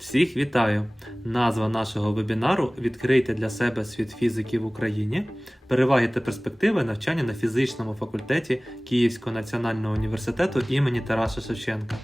Всіх вітаю! Назва нашого вебінару Відкрийте для себе світ фізики в Україні. Переваги та перспективи навчання на фізичному факультеті Київського національного університету імені Тараса Шевченка.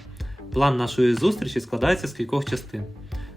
План нашої зустрічі складається з кількох частин.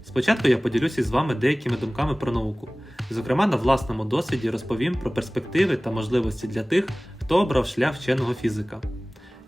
Спочатку я поділюся з вами деякими думками про науку. Зокрема, на власному досвіді розповім про перспективи та можливості для тих, хто обрав шлях вченого фізика.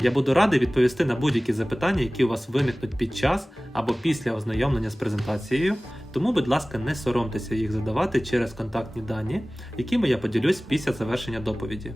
Я буду радий відповісти на будь-які запитання, які у вас виникнуть під час або після ознайомлення з презентацією, тому, будь ласка, не соромтеся їх задавати через контактні дані, якими я поділюсь після завершення доповіді.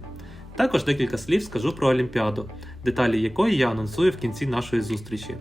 Також декілька слів скажу про Олімпіаду, деталі якої я анонсую в кінці нашої зустрічі.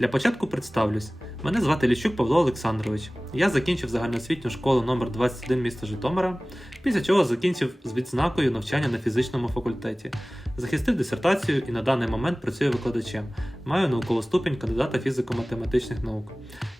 Для початку представлюсь. Мене звати Ліщук Павло Олександрович. Я закінчив загальноосвітню школу номер 21 міста Житомира, після чого закінчив з відзнакою навчання на фізичному факультеті, захистив дисертацію і на даний момент працюю викладачем. Маю наукову ступінь кандидата фізико-математичних наук.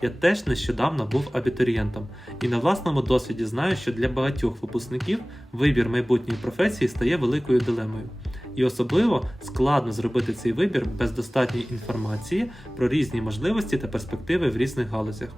Я теж нещодавно був абітурієнтом і на власному досвіді знаю, що для багатьох випускників вибір майбутньої професії стає великою дилемою. І особливо складно зробити цей вибір без достатньої інформації про різні можливості та перспективи в різних галузях.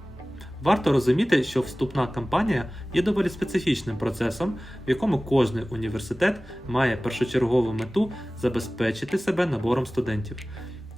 Варто розуміти, що вступна кампанія є доволі специфічним процесом, в якому кожний університет має першочергову мету забезпечити себе набором студентів.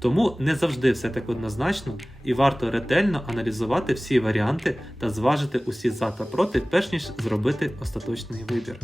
Тому не завжди все так однозначно і варто ретельно аналізувати всі варіанти та зважити усі за та проти, перш ніж зробити остаточний вибір.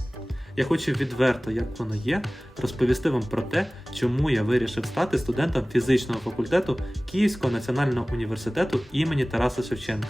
Я хочу відверто, як воно є, розповісти вам про те, чому я вирішив стати студентом фізичного факультету Київського національного університету імені Тараса Шевченка,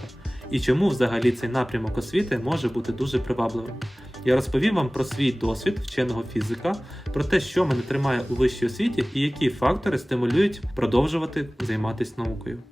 і чому взагалі цей напрямок освіти може бути дуже привабливим. Я розповім вам про свій досвід вченого фізика, про те, що мене тримає у вищій освіті і які фактори стимулюють продовжувати займатися наукою.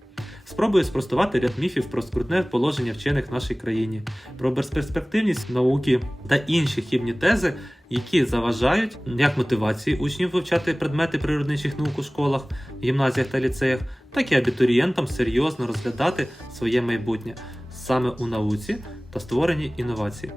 Спробую спростувати ряд міфів про скрутне положення вчених в нашій країні, про безперспективність науки та інші хібні тези, які заважають як мотивації учнів вивчати предмети природничих наук у школах, гімназіях та ліцеях, так і абітурієнтам серйозно розглядати своє майбутнє саме у науці та створенні інновацій.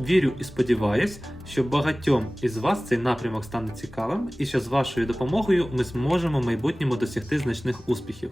Вірю і сподіваюсь, що багатьом із вас цей напрямок стане цікавим і що з вашою допомогою ми зможемо в майбутньому досягти значних успіхів.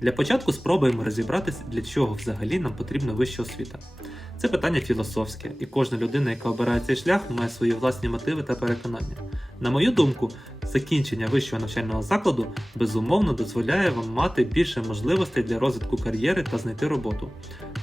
Для початку спробуємо розібратися, для чого взагалі нам потрібна вища освіта. Це питання філософське, і кожна людина, яка обирає цей шлях, має свої власні мотиви та переконання. На мою думку, закінчення вищого навчального закладу безумовно дозволяє вам мати більше можливостей для розвитку кар'єри та знайти роботу.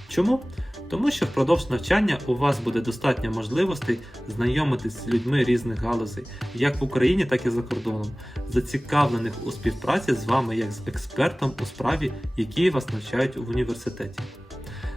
Чому? Тому що впродовж навчання у вас буде достатньо можливостей знайомитись з людьми різних галузей, як в Україні, так і за кордоном, зацікавлених у співпраці з вами як з експертом у справі, які вас навчають в університеті.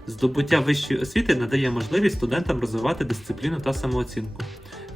Здобуття вищої освіти надає можливість студентам розвивати дисципліну та самооцінку.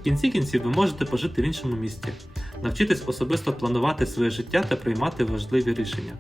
В кінці кінців ви можете пожити в іншому місті, навчитись особисто планувати своє життя та приймати важливі рішення.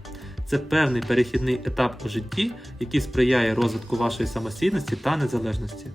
Це певний перехідний етап у житті, який сприяє розвитку вашої самостійності та незалежності.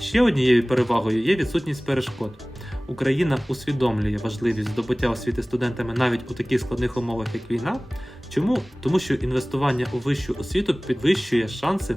Ще однією перевагою є відсутність перешкод. Україна усвідомлює важливість здобуття освіти студентами навіть у таких складних умовах, як війна. Чому? Тому що інвестування у вищу освіту підвищує шанси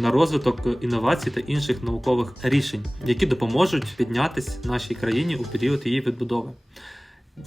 на розвиток інновацій та інших наукових рішень, які допоможуть піднятись нашій країні у період її відбудови.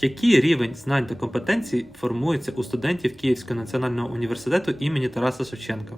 Який рівень знань та компетенцій формується у студентів Київського національного університету імені Тараса Шевченка?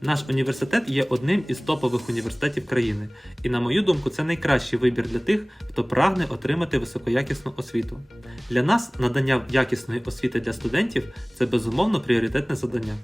Наш університет є одним із топових університетів країни, і, на мою думку, це найкращий вибір для тих, хто прагне отримати високоякісну освіту. Для нас надання якісної освіти для студентів це безумовно пріоритетне завдання.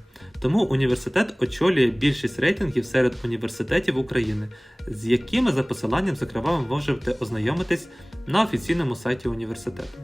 Тому університет очолює більшість рейтингів серед університетів України, з якими за посиланням, зокрема, ви можете ознайомитись на офіційному сайті університету.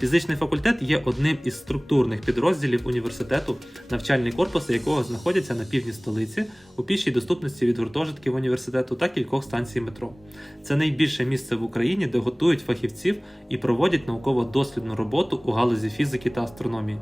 Фізичний факультет є одним із структурних підрозділів університету, навчальні корпуси якого знаходяться на півдні столиці у пішій доступності від гуртожитків університету та кількох станцій метро. Це найбільше місце в Україні, де готують фахівців і проводять науково-дослідну роботу у галузі фізики та астрономії.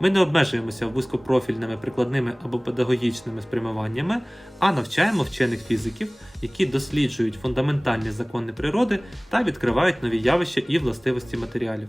Ми не обмежуємося вузькопрофільними прикладними або педагогічними спрямуваннями, а навчаємо вчених фізиків, які досліджують фундаментальні закони природи та відкривають нові явища і властивості матеріалів.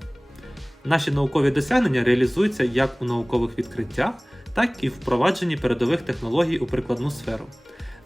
Наші наукові досягнення реалізуються як у наукових відкриттях, так і в впровадженні передових технологій у прикладну сферу.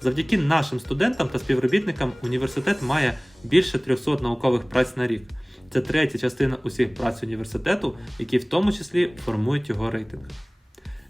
Завдяки нашим студентам та співробітникам університет має більше 300 наукових праць на рік. Це третя частина усіх праць університету, які в тому числі формують його рейтинг.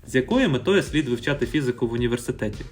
З якою метою слід вивчати фізику в університеті?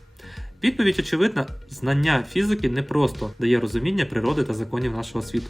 Відповідь очевидна: знання фізики не просто дає розуміння природи та законів нашого світу.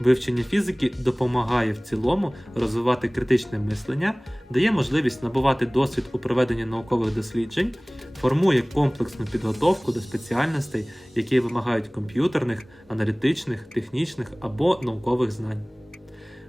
Вивчення фізики допомагає в цілому розвивати критичне мислення, дає можливість набувати досвід у проведенні наукових досліджень, формує комплексну підготовку до спеціальностей, які вимагають комп'ютерних, аналітичних, технічних або наукових знань.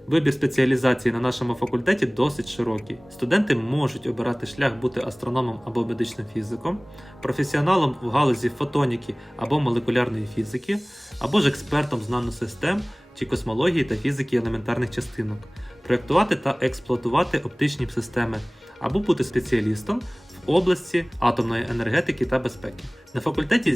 Вибір спеціалізації на нашому факультеті досить широкий. Студенти можуть обирати шлях бути астрономом або медичним фізиком, професіоналом в галузі фотоніки або молекулярної фізики, або ж експертом з наносистем чи космології та фізики елементарних частинок, проєктувати та експлуатувати оптичні системи, або бути спеціалістом області атомної енергетики та безпеки. На факультеті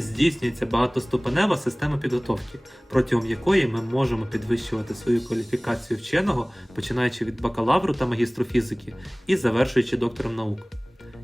здійснюється багатоступенева система підготовки, протягом якої ми можемо підвищувати свою кваліфікацію вченого, починаючи від бакалавру та магістру фізики і завершуючи доктором наук.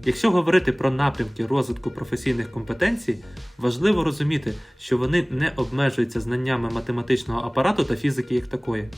Якщо говорити про напрямки розвитку професійних компетенцій, важливо розуміти, що вони не обмежуються знаннями математичного апарату та фізики як такої.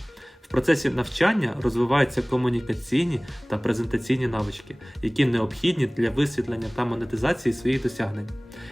В процесі навчання розвиваються комунікаційні та презентаційні навички, які необхідні для висвітлення та монетизації своїх досягнень.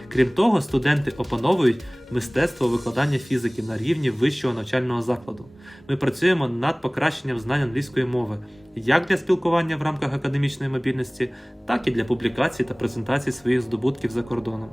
Крім того, студенти опановують мистецтво викладання фізики на рівні вищого навчального закладу. Ми працюємо над покращенням знань англійської мови як для спілкування в рамках академічної мобільності, так і для публікацій та презентацій своїх здобутків за кордоном.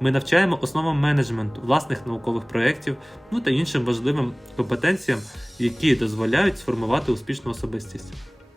Ми навчаємо основам менеджменту, власних наукових проєктів, ну та іншим важливим компетенціям, які дозволяють сформувати успішну особистість.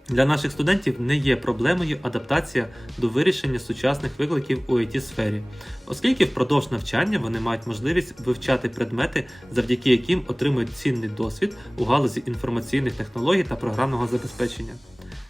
Для наших студентів не є проблемою адаптація до вирішення сучасних викликів у it сфері, оскільки впродовж навчання вони мають можливість вивчати предмети, завдяки яким отримують цінний досвід у галузі інформаційних технологій та програмного забезпечення.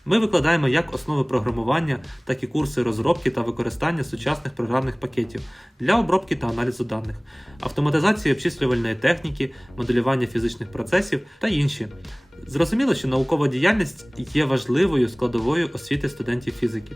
Ми викладаємо як основи програмування, так і курси розробки та використання сучасних програмних пакетів для обробки та аналізу даних, автоматизації обчислювальної техніки, моделювання фізичних процесів та інші. Зрозуміло, що наукова діяльність є важливою складовою освіти студентів фізики.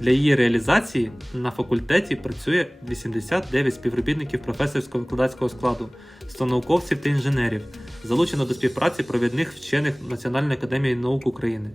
Для її реалізації на факультеті працює 89 співробітників професорсько-викладацького складу, 100 науковців та інженерів, залучено до співпраці провідних вчених Національної академії наук України.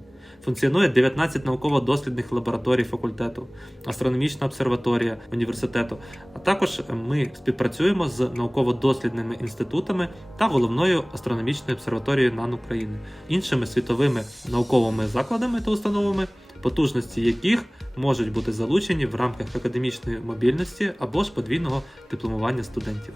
Функціонує 19 науково-дослідних лабораторій факультету, астрономічна обсерваторія університету, а також ми співпрацюємо з науково-дослідними інститутами та головною астрономічною обсерваторією НАН України, іншими світовими науковими закладами та установами, потужності яких можуть бути залучені в рамках академічної мобільності або ж подвійного дипломування студентів.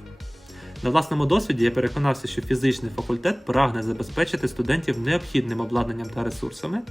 На власному досвіді я переконався, що фізичний факультет прагне забезпечити студентів необхідним обладнанням та ресурсами.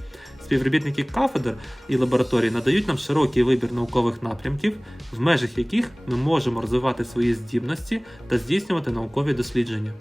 Співробітники кафедр і лабораторій надають нам широкий вибір наукових напрямків, в межах яких ми можемо розвивати свої здібності та здійснювати наукові дослідження.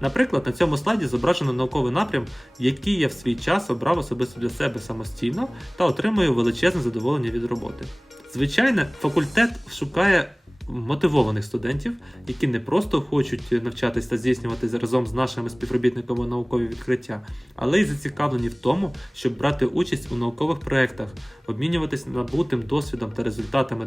Наприклад, на цьому слайді зображено науковий напрям, який я в свій час обрав особисто для себе самостійно та отримую величезне задоволення від роботи. Звичайно, факультет шукає мотивованих студентів, які не просто хочуть навчатися та здійснювати разом з нашими співробітниками наукові відкриття, але й зацікавлені в тому, щоб брати участь у наукових проєктах, обмінюватися набутим досвідом та результатами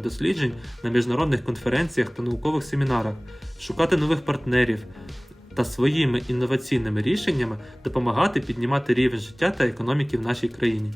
досліджень на міжнародних конференціях та наукових семінарах, шукати нових партнерів. Та своїми інноваційними рішеннями допомагати піднімати рівень життя та економіки в нашій країні.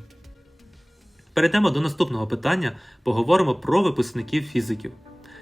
Перейдемо до наступного питання, поговоримо про випускників фізиків.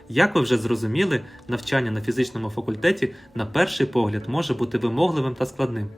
Як ви вже зрозуміли, навчання на фізичному факультеті на перший погляд може бути вимогливим та складним,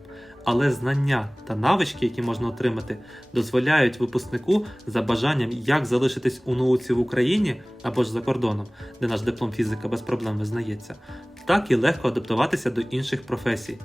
але знання та навички, які можна отримати, дозволяють випускнику за бажанням як залишитись у науці в Україні або ж за кордоном, де наш диплом фізика без проблем визнається, так і легко адаптуватися до інших професій.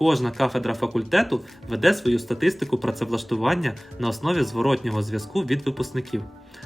Кожна кафедра факультету веде свою статистику працевлаштування на основі зворотнього зв'язку від випускників.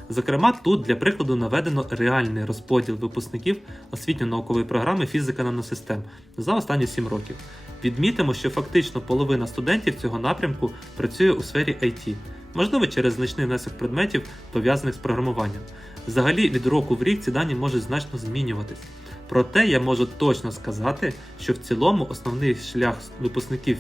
Зокрема, тут для прикладу наведено реальний розподіл випускників освітньо-наукової програми фізика наносистем за останні 7 років. Відмітимо, що фактично половина студентів цього напрямку працює у сфері IT, можливо через значний внесок предметів, пов'язаних з програмуванням. Взагалі від року в рік ці дані можуть значно змінюватись. Проте я можу точно сказати, що в цілому основний шлях випускників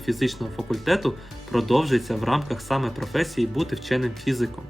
фізичного факультету продовжується в рамках саме професії бути вченим фізиком.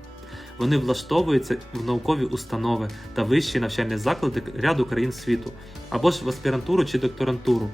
Вони влаштовуються в наукові установи та вищі навчальні заклади ряду країн світу, або ж в аспірантуру чи докторантуру,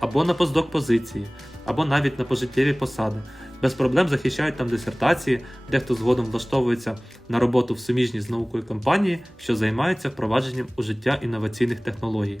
або на постдок позиції, або навіть на пожиттєві посади. Без проблем захищають там дисертації, дехто згодом влаштовується на роботу в суміжній з наукою компанії, що займаються впровадженням у життя інноваційних технологій.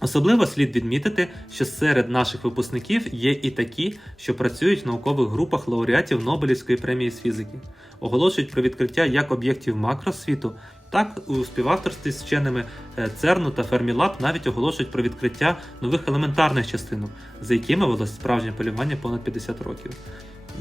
Особливо слід відмітити, що серед наших випускників є і такі, що працюють в наукових групах лауреатів Нобелівської премії з фізики, оголошують про відкриття як об'єктів макросвіту, так у співавторстві з вченими е, ЦЕРНу та Фермілаб навіть оголошують про відкриття нових елементарних частинок, за якими велось справжнє полювання понад 50 років.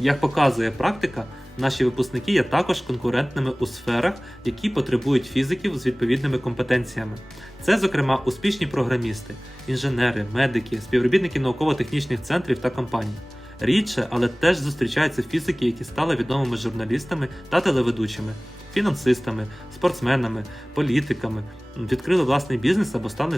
Як показує практика, наші випускники є також конкурентними у сферах, які потребують фізиків з відповідними компетенціями. Це, зокрема, успішні програмісти, інженери, медики, співробітники науково-технічних центрів та компаній. Рідше, але теж зустрічаються фізики, які стали відомими журналістами та телеведучими, фінансистами, спортсменами, політиками, відкрили власний бізнес або стали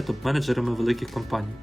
топ-менеджерами великих компаній.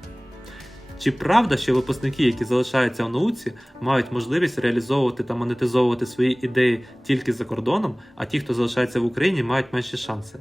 Чи правда, що випускники, які залишаються в науці, мають можливість реалізовувати та монетизовувати свої ідеї тільки за кордоном, а ті, хто залишається в Україні, мають менші шанси?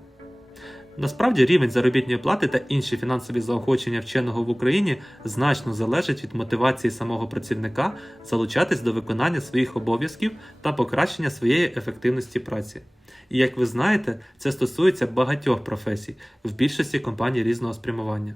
Насправді рівень заробітної плати та інші фінансові заохочення вченого в Україні значно залежать від мотивації самого працівника залучатись до виконання своїх обов'язків та покращення своєї ефективності праці. І як ви знаєте, це стосується багатьох професій в більшості компаній різного спрямування.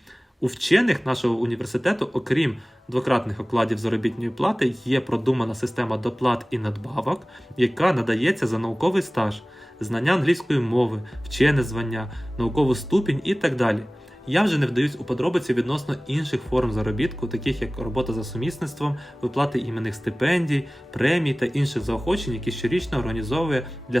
У вчених нашого університету, окрім двократних окладів заробітної плати, є продумана система доплат і надбавок, яка надається за науковий стаж, знання англійської мови, вчене звання, наукову ступінь і так далі. Я вже не вдаюсь у подробиці відносно інших форм заробітку, таких як робота за сумісництвом, виплати іменних стипендій, премій та інших заохочень, які щорічно організовує для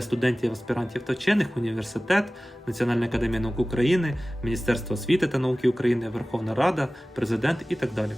студентів, аспірантів та вчених університет, Національна академія наук України, Міністерство освіти та науки України, Верховна Рада, Президент і так далі.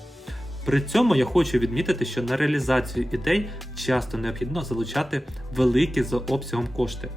При цьому я хочу відмітити, що на реалізацію ідей часто необхідно залучати великі за обсягом кошти.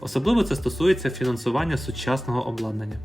Особливо це стосується фінансування сучасного обладнання.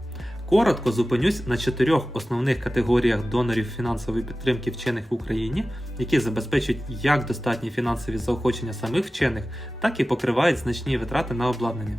Коротко зупинюсь на чотирьох основних категоріях донорів фінансової підтримки вчених в Україні, які забезпечують як достатні фінансові заохочення самих вчених, так і покривають значні витрати на обладнання.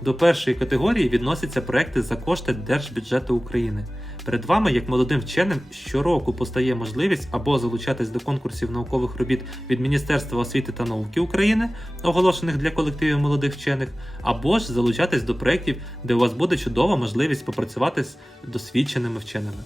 До першої категорії відносяться проекти за кошти Держбюджету України. Перед вами, як молодим вченим, щороку постає можливість або залучатись до конкурсів наукових робіт від Міністерства освіти та науки України, оголошених для колективів молодих вчених, або ж залучатись до проєктів, де у вас буде чудова можливість попрацювати з досвідченими вченими.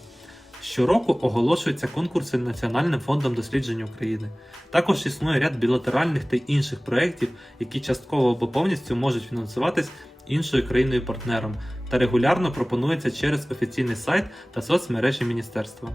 Щороку оголошуються конкурси Національним фондом досліджень України. Також існує ряд білатеральних та інших проєктів, які частково або повністю можуть фінансуватись іншою країною партнером та регулярно пропонуються через офіційний сайт та соцмережі міністерства.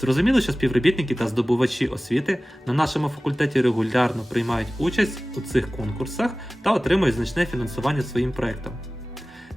Зрозуміло, що співробітники та здобувачі освіти на нашому факультеті регулярно приймають участь у цих конкурсах та отримують значне фінансування своїм проектам.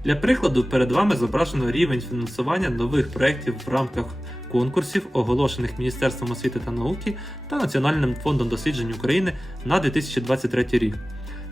Для прикладу, перед вами зображено рівень фінансування нових проєктів в рамках конкурсів, оголошених Міністерством освіти та науки та Національним фондом досліджень України на 2023 рік.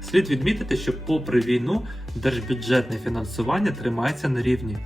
Слід відмітити, що попри війну держбюджетне фінансування тримається на рівні.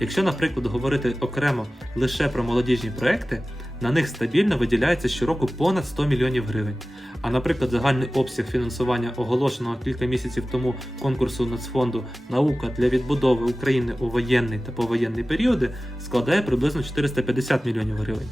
Якщо, наприклад, говорити окремо лише про молодіжні проекти, на них стабільно виділяється щороку понад 100 мільйонів гривень. А наприклад, загальний обсяг фінансування оголошеного кілька місяців тому конкурсу Нацфонду Наука для відбудови України у воєнний та повоєнний періоди складає приблизно 450 мільйонів гривень.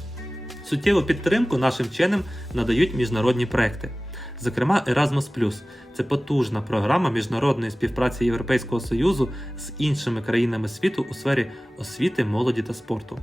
Суттєву підтримку нашим вченим надають міжнародні проекти. Зокрема, Erasmus це потужна програма міжнародної співпраці Європейського Союзу з іншими країнами світу у сфері освіти, молоді та спорту.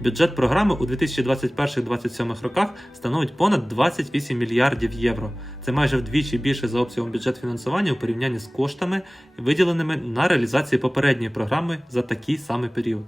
Бюджет програми у 2021-2027 роках становить понад 28 мільярдів євро. Це майже вдвічі більше за обсягом бюджет фінансування у порівнянні з коштами, виділеними на реалізацію попередньої програми за такий самий період.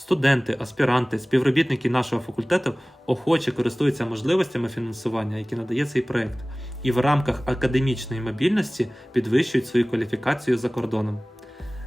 Студенти, аспіранти, співробітники нашого факультету охоче користуються можливостями фінансування, які надає цей проект, і в рамках академічної мобільності підвищують свою кваліфікацію за кордоном.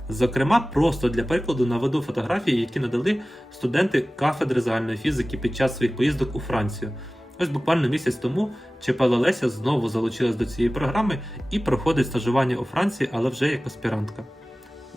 Зокрема, просто для прикладу наведу фотографії, які надали студенти кафедри загальної фізики під час своїх поїздок у Францію. Ось буквально місяць тому Чепела Леся знову залучилась до цієї програми і проходить стажування у Франції, але вже як аспірантка.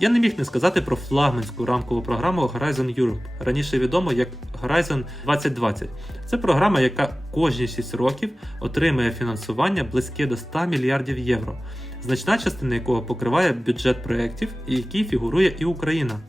Я не міг не сказати про флагманську рамкову програму Horizon Europe, раніше відомо як Horizon 2020. Це програма, яка кожні 6 років отримує фінансування близьке до 100 мільярдів євро, значна частина якого покриває бюджет проєктів, і який фігурує і Україна.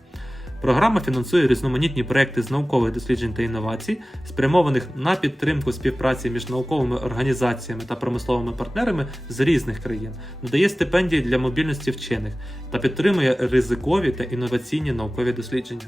Програма фінансує різноманітні проекти з наукових досліджень та інновацій, спрямованих на підтримку співпраці між науковими організаціями та промисловими партнерами з різних країн, надає стипендії для мобільності вчених та підтримує ризикові та інноваційні наукові дослідження.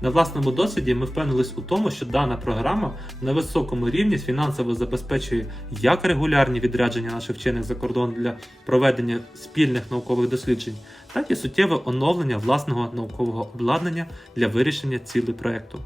На власному досвіді ми впевнились у тому, що дана програма на високому рівні фінансово забезпечує як регулярні відрядження наших вчених за кордон для проведення спільних наукових досліджень, так і суттєве оновлення власного наукового обладнання для вирішення цілей проекту.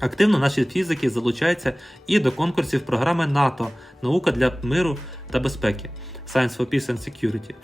Активно наші фізики залучаються і до конкурсів програми НАТО Наука для миру та безпеки Science for Peace and Security.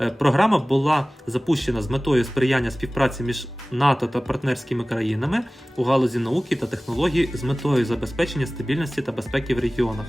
Е, Програма була запущена з метою сприяння співпраці між НАТО та партнерськими країнами у галузі науки та технологій з метою забезпечення стабільності та безпеки в регіонах.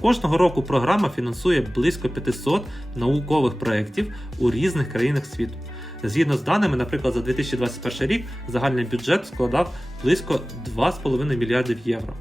Кожного року програма фінансує близько 500 наукових проєктів у різних країнах світу. Згідно з даними, наприклад, за 2021 рік загальний бюджет складав близько 2,5 мільярдів євро.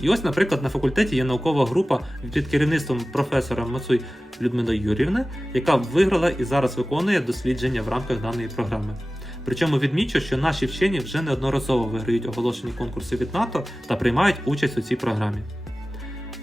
І ось, наприклад, на факультеті є наукова група під керівництвом професора Мацуй Людмили Юрівни, яка виграла і зараз виконує дослідження в рамках даної програми. Причому відмічу, що наші вчені вже неодноразово виграють оголошені конкурси від НАТО та приймають участь у цій програмі.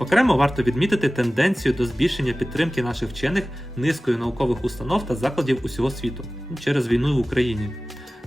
Окремо варто відмітити тенденцію до збільшення підтримки наших вчених низкою наукових установ та закладів усього світу через війну в Україні.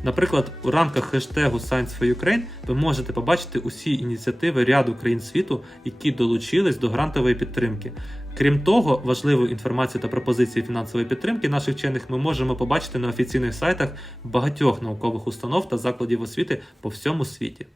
Наприклад, у рамках хештегу Science for Ukraine ви можете побачити усі ініціативи ряду країн світу, які долучились до грантової підтримки. Крім того, важливу інформацію та пропозиції фінансової підтримки наших вчених ми можемо побачити на офіційних сайтах багатьох наукових установ та закладів освіти по всьому світі.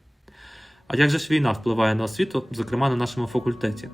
А як же ж війна впливає на освіту, зокрема на нашому факультеті?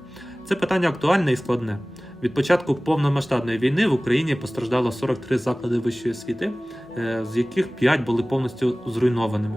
Це питання актуальне і складне. Від початку повномасштабної війни в Україні постраждало 43 заклади вищої освіти, е, з яких 5 були повністю зруйнованими.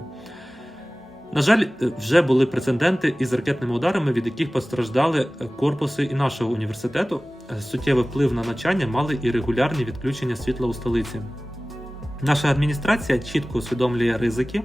На жаль, е, вже були прецеденти із ракетними ударами, від яких постраждали е, корпуси і нашого університету. Суттєвий вплив на навчання мали і регулярні відключення світла у столиці. Наша адміністрація чітко усвідомлює ризики.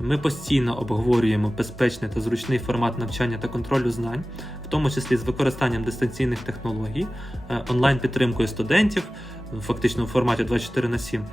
Ми постійно обговорюємо безпечний та зручний формат навчання та контролю знань, в тому числі з використанням дистанційних технологій, е, онлайн-підтримкою студентів, фактично у форматі 24 на 7,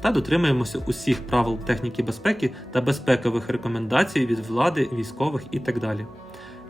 та дотримуємося усіх правил техніки безпеки та безпекових рекомендацій від влади, військових і так далі.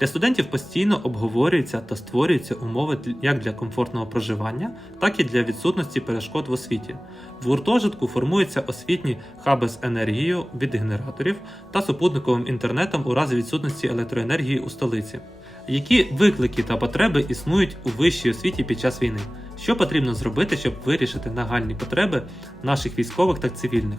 Для студентів постійно обговорюються та створюються умови як для комфортного проживання, так і для відсутності перешкод в освіті. В гуртожитку формуються освітні хаби з енергією від генераторів та супутниковим інтернетом у разі відсутності електроенергії у столиці. Які виклики та потреби існують у вищій освіті під час війни? Що потрібно зробити, щоб вирішити нагальні потреби наших військових та цивільних?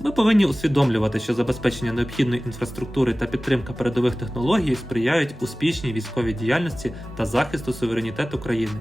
Ми повинні усвідомлювати, що забезпечення необхідної інфраструктури та підтримка передових технологій сприяють успішній військовій діяльності та захисту суверенітету країни.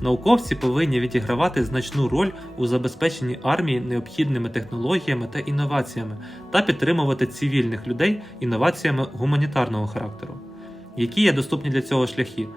Науковці повинні відігравати значну роль у забезпеченні армії необхідними технологіями та інноваціями та підтримувати цивільних людей інноваціями гуманітарного характеру. Які є доступні для цього шляхи?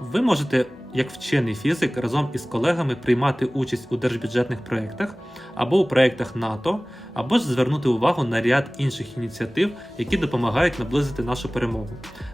Ви можете, як вчений фізик, разом із колегами приймати участь у держбюджетних проєктах або у проєктах НАТО, або ж звернути увагу на ряд інших ініціатив, які допомагають наблизити нашу перемогу.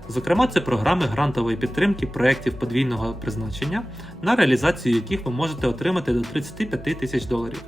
Зокрема, це програми грантової підтримки проєктів подвійного призначення, на реалізацію яких ви можете отримати до 35 тисяч доларів.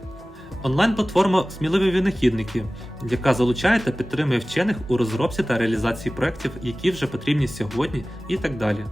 Онлайн-платформа Сміливі винахідники, яка залучає та підтримує вчених у розробці та реалізації проєктів, які вже потрібні сьогодні, і так далі.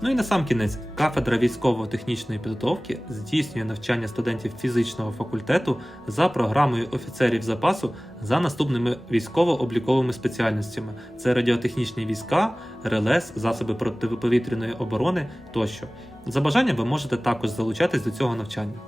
Ну і на сам кінець, кафедра військово-технічної підготовки здійснює навчання студентів фізичного факультету за програмою офіцерів запасу за наступними військово-обліковими спеціальностями: це радіотехнічні війська, РЛС, засоби протиповітряної оборони тощо. За бажанням ви можете також залучатись до цього навчання.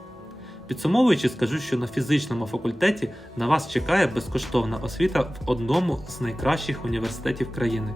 Підсумовуючи, скажу, що на фізичному факультеті на вас чекає безкоштовна освіта в одному з найкращих університетів країни,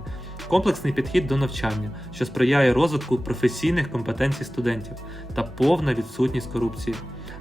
комплексний підхід до навчання, що сприяє розвитку професійних компетенцій студентів та повна відсутність корупції.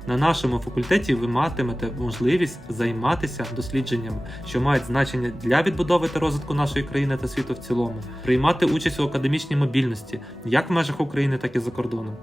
На нашому факультеті ви матимете можливість займатися дослідженнями, що мають значення для відбудови та розвитку нашої країни та світу в цілому, приймати участь у академічній мобільності, як в межах України, так і за кордоном.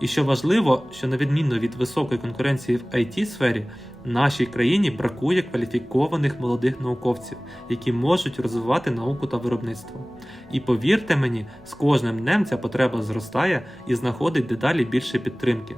І що важливо, що на відміну від високої конкуренції в it сфері, нашій країні бракує кваліфікованих молодих науковців, які можуть розвивати науку та виробництво. І повірте мені, з кожним днем ця потреба зростає і знаходить дедалі більше підтримки.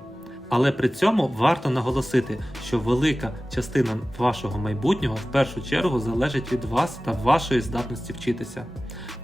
Але при цьому варто наголосити, що велика частина вашого майбутнього в першу чергу залежить від вас та вашої здатності вчитися.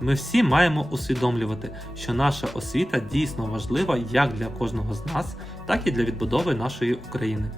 Ми всі маємо усвідомлювати, що наша освіта дійсно важлива як для кожного з нас, так і для відбудови нашої України.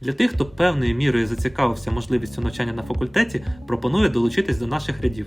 Для тих, хто певною мірою зацікавився можливістю навчання на факультеті, пропоную долучитись до наших рядів.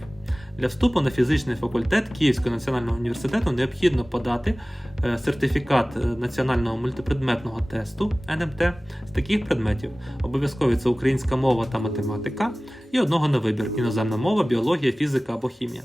Для вступу на фізичний факультет Київського національного університету необхідно подати е, сертифікат е, національного мультипредметного тесту НМТ з таких предметів. Обов'язкові це українська мова та математика і одного на вибір іноземна мова, біологія, фізика або хімія.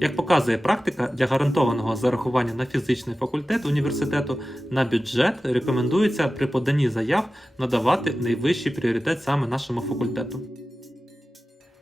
Як показує практика, для гарантованого зарахування на фізичний факультет університету на бюджет рекомендується при поданні заяв надавати найвищий пріоритет саме нашому факультету.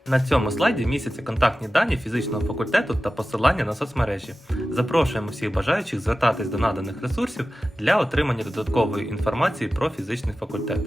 На цьому слайді містяться контактні дані фізичного факультету та посилання на соцмережі. Запрошуємо всіх бажаючих звертатись до наданих ресурсів для отримання додаткової інформації про фізичний факультет.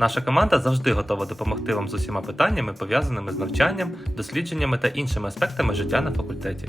Наша команда завжди готова допомогти вам з усіма питаннями, пов'язаними з навчанням, дослідженнями та іншими аспектами життя на факультеті.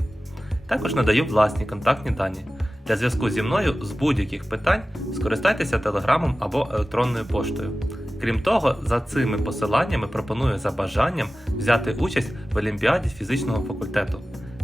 Також надаю власні контактні дані. Для зв'язку зі мною з будь-яких питань скористайтеся телеграмом або електронною поштою. Крім того, за цими посиланнями пропоную за бажанням взяти участь в Олімпіаді фізичного факультету.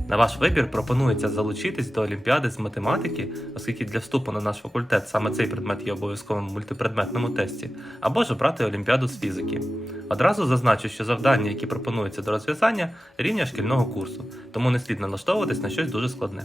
На ваш вибір пропонується залучитись до Олімпіади з математики, оскільки для вступу на наш факультет саме цей предмет є обов'язковим в мультипредметному тесті, або ж обрати Олімпіаду з фізики. Одразу зазначу, що завдання, які пропонуються до розв'язання, рівня шкільного курсу, тому не слід налаштовуватись на щось дуже складне.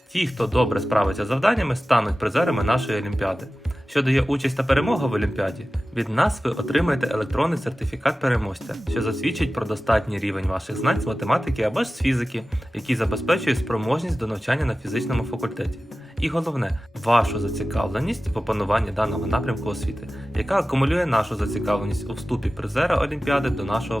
Ті, хто добре справиться з завданнями, стануть призерами нашої Олімпіади. Що дає участь та перемога в Олімпіаді, від нас ви отримаєте електронний сертифікат переможця, що засвідчить про достатній рівень ваших знань з математики або ж з фізики, який забезпечує спроможність до навчання на фізичному факультеті. І головне, вашу зацікавленість в опануванні даного напрямку освіти, яка акумулює нашу зацікавленість у вступі призера Олімпіади до нашого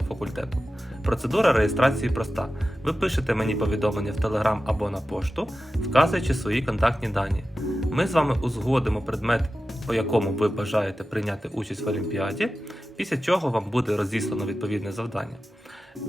факультету. Процедура реєстрації проста. Ви пишете мені повідомлення в Telegram або на пошту, вказуючи свої контактні дані. Ми з вами узгодимо предмет, по якому ви бажаєте прийняти участь в Олімпіаді, після чого вам буде розіслано відповідне завдання.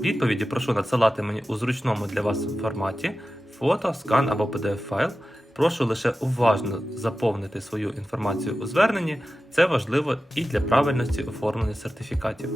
Відповіді прошу надсилати мені у зручному для вас форматі фото, скан або PDF файл. Прошу лише уважно заповнити свою інформацію у зверненні. Це важливо і для правильності оформлення сертифікатів.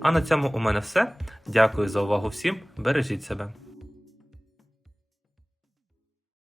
А на цьому у мене все. Дякую за увагу всім. Бережіть себе.